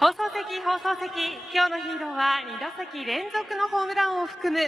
放送席、放送席、今日のヒーローは2打席連続のホームランを含む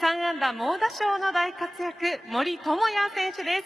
3安打猛打賞の大活躍、森友哉選手です。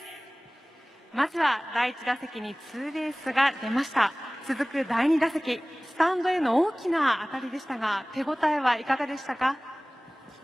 まずは第1打席にツーベースが出ました。続く第2打席、スタンドへの大きな当たりでしたが、手応えはいかがでしたか？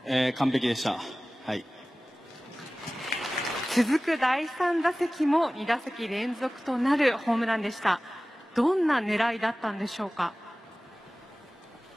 えー、完璧でした。はい。続く第3打席も2打席連続となるホームランでした。どんな狙いだったんでしょうか？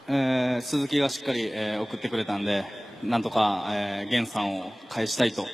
えー、鈴木がしっかり、えー送ってくれたんで、なんとか、えー、源さんを返したいと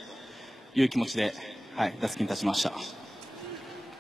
いう気持ちで、はい、打席に立ちました。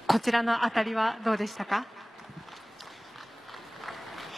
こちらの当たりはどうでしたか？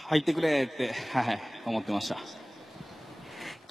入ってくれって、はい、思ってました。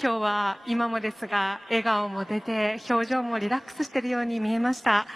今日は今もですが笑顔も出て表情もリラックスしているように見えました、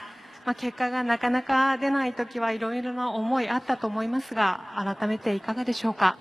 まあ、結果がなかなか出ない時はいろいろな思いあったと思いますが改めていかがでしょうか？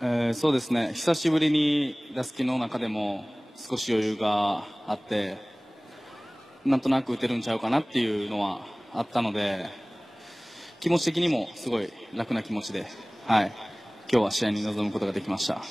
えーそうですね、久しぶりに打席の中でも少し余裕があって、なんとなく打てるんちゃうかなっていうのはあったので、気持ち的にもすごい楽な気持ちで、はい、今日は試合に臨むことができました。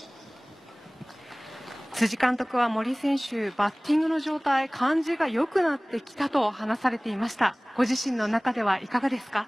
辻監督は森選手バッティングの状態感じが良くなってきたと話されていました。ご自身の中ではいかがですか？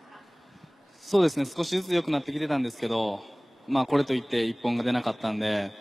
そうですね、少しずつ良くなってきてたんですけど、まあこれといって一本が出なかったんで、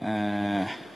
えー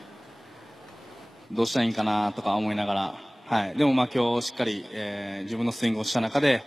どうしたらいいんかなとか思いながら、はい。でもまあ今日しっかり、えー自分のスイングをした中で、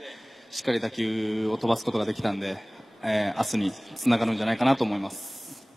しっかり打球を飛ばすことができたんで、えー明日につながるんじゃないかなと思います。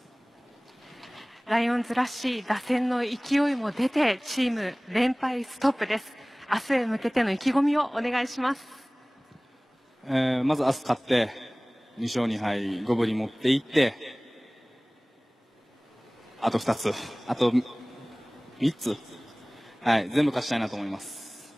ライオンズらしい打線の勢いも出てチーム連敗ストップです明日へ向けての意気込みをお願いしますえーまず明日勝って、2勝2敗5分に持っていって、あと2つ、あと3つ、はい、全部勝ちたいなと思います。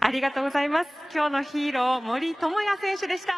ありがとうございます。今日のヒーロー、森友哉選手でした。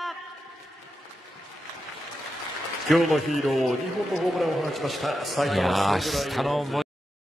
今日のヒーロー2本のホームランを放ちましたの森